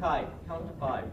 Kai, count to five.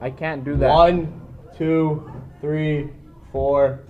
I can't do that. One, two, three, four.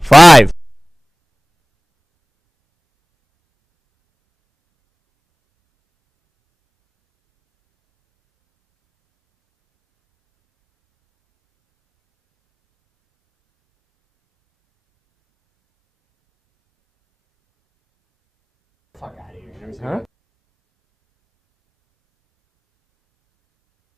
Five.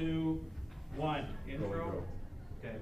Two, one. Intro. Okay.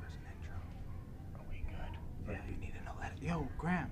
There's an intro. Are we good? Yeah, you need to know that. Yo, Graham.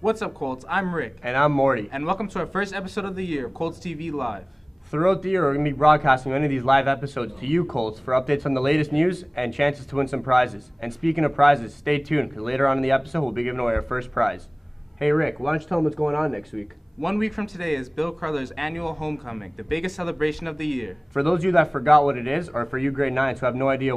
What's up, Colts? I'm Rick, And I'm Morty. and welcome to our first episode of the year, Colts TV Live. Throughout the year, we're going to be broadcasting many of these live episodes to you, Colts, for updates on the latest news and chances to win some prizes. And speaking of prizes, stay tuned, because later on in the episode, we'll be giving away our first prize. Hey, Rick, why don't you tell them what's going on next week? One week from today is Bill Crothers' annual homecoming, the biggest celebration of the year. For those of you that forgot what it is, or for you grade 9s who have no idea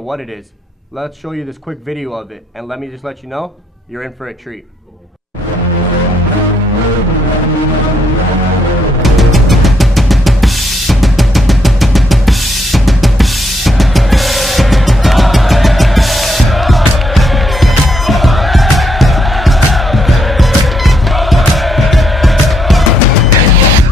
what it is, let's show you this quick video of it. And let me just let you know, you're in for a treat.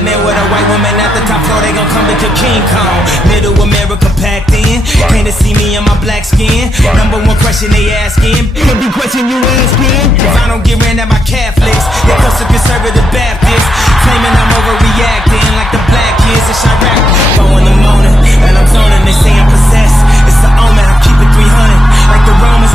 Black man with a white woman at the top floor, they gon' come into King Kong. Middle America packed in, came to see me in my black skin. Number one question they asking, every question you asking. If I don't get ran at my Catholics, they cause a conservative Baptist, claiming I'm overreacting like the black kids in Chiraq. Four in the morning, and I'm zoning, they say I'm possessed. It's the omen, I keep it 300, like the Romans,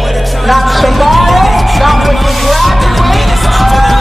300. Not tomorrow, not when you graduate.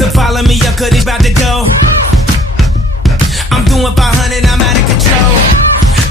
So follow me up, cause it's about to go. I'm doing 500, I'm out of control.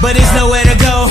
But there's nowhere to go.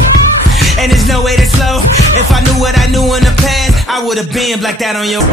And there's no way to slow. If I knew what I knew in the past, I would have been blacked that on your.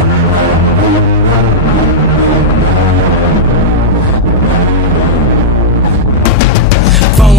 Phone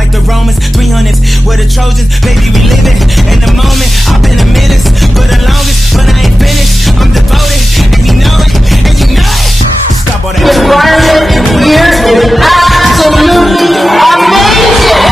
like the Romans, 300s. We're the Trojans, baby, we live it in the moment. I've been a menace for the longest, but I ain't finished. I'm devoted, and you know it, and you know it. Stop all that. The environment here is absolutely amazing.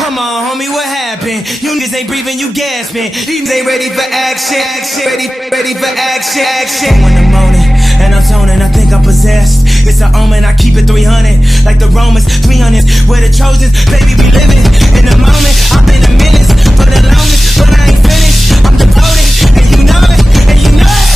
Come on, homie, what happened? You niggas ain't breathing, you gasping. These ain't ready for action. Ready, ready for action. Action. In the morning, and I'm zoning, I think I'm possessed. It's an omen, I keep it 300. Like the Romans, 300s. We're the Trojans, baby, we living in the moment. I've been a menace for the longest, but I ain't finished. I'm devoted, and you know it, and you know it.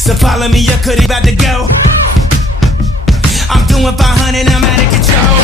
So follow me, you could about to go. I'm doing 500, I'm out of control.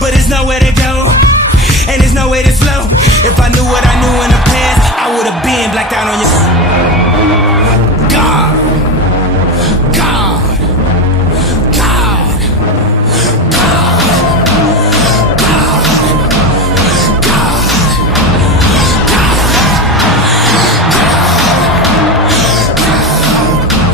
But there's nowhere to go, and there's no way to slow. If I knew what I knew in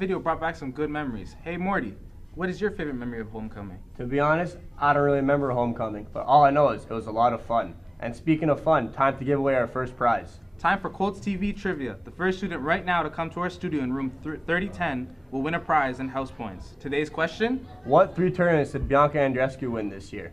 video brought back some good memories. Hey, Morty, what is your favorite memory of homecoming? To be honest, I don't really remember homecoming, but all I know is it was a lot of fun. And speaking of fun, time to give away our first prize. Time for Colts TV trivia. The first student right now to come to our studio in room 3010 will win a prize and house points. Today's question What three tournaments did Bianca Andrescu win this year?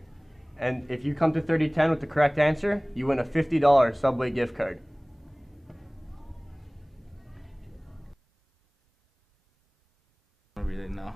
And if you come to 3010 with the correct answer, you win a $50 Subway gift card.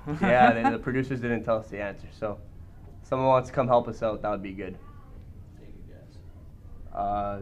Know. yeah, they, the producers didn't tell us the answer. So, if someone wants to come help us out. That would be good. Take a guess. Uh,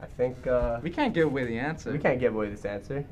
I think uh, we can't give away the answer. we can't give away this answer.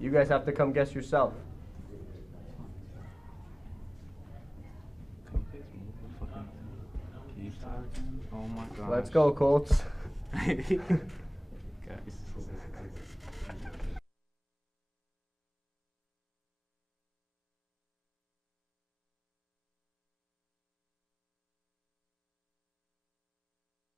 You guys have to come guess yourself. Can you please move the fucking key star again? Oh my god. Let's go, Colts. Guys.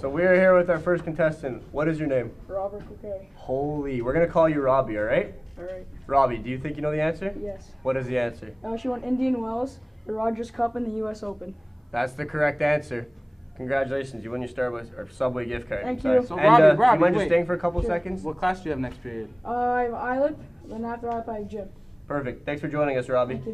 So we are here with our first contestant. What is your name? Robert Bouquet. Holy, we're gonna call you Robbie, all right? All right. Robbie, do you think you know the answer? Yes. What is the answer? Uh, she won Indian Wells, the Rogers Cup, and the U.S. Open. That's the correct answer. Congratulations, you won your Starbucks or Subway gift card. Thank Sorry. you. So and, Robbie, uh, do you mind just wait. staying for a couple Sure. seconds? What class do you have next period? Uh, I have ILIP, then after that I have gym. Perfect. Thanks for joining us, Robbie. Thank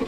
you.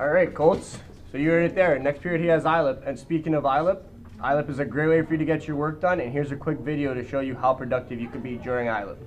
All right, Colts. So you heard it there. Next period, he has ILIP. And speaking of ILIP, ILIP is a great way for you to get your work done. And here's a quick video to show you how productive you can be during ILIP.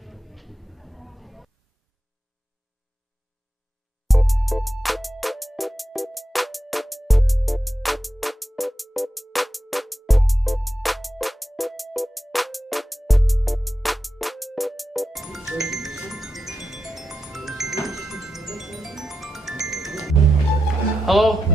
Hello?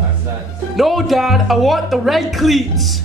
No, Dad, I want the red cleats.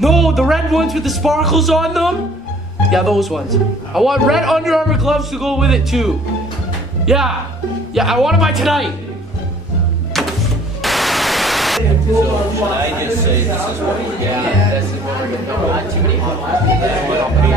No, the red ones with the sparkles on them. Yeah, those ones. I want red Under Armour gloves to go with it too. Yeah, yeah, I want to buy tonight.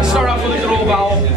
Start off with a good old vowel.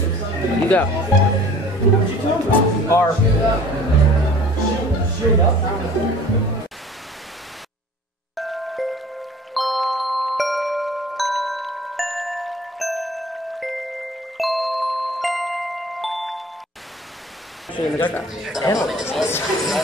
You got R.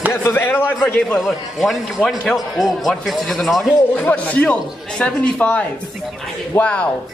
Yeah, so analyze my gameplay. Look, one one kill. Ooh, 150 to the noggin. Whoa, look at my shield. 75. Wow.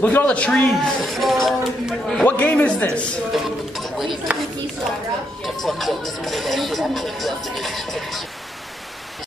Look at all the trees. What game is this?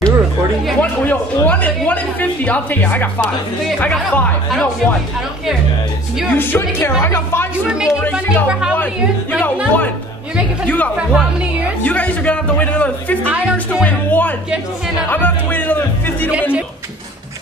You were recording? One, yo, one, in- one in 50. I'll take it. I got five. I got five. I got one. I don't care. You, You should care. I got five You were making Bowl fun of me for how many years? You got Right now? one. You're making fun You of me got for one. how many years? You guys are gonna have to wait another 50 I don't years to win one. Get your hand out I'm gonna have to wait another 50 to Get win. your-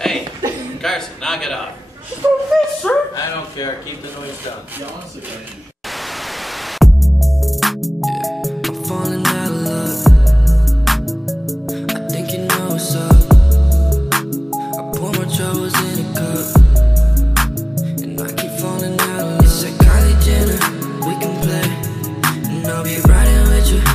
Hey, Carson, knock it off. Sir. I don't care. Keep the noise down. I'm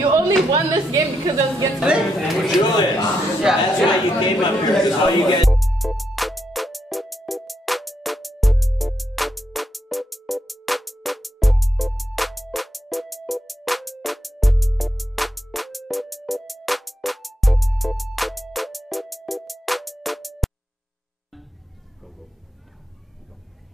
You only won this game because it was against them. Julius. That's why you came up here. That's all you get.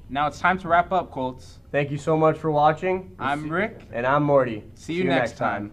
Now it's time to wrap up, Colts. Thank you so much for watching. I'm Rick. And I'm Morty. See you next time.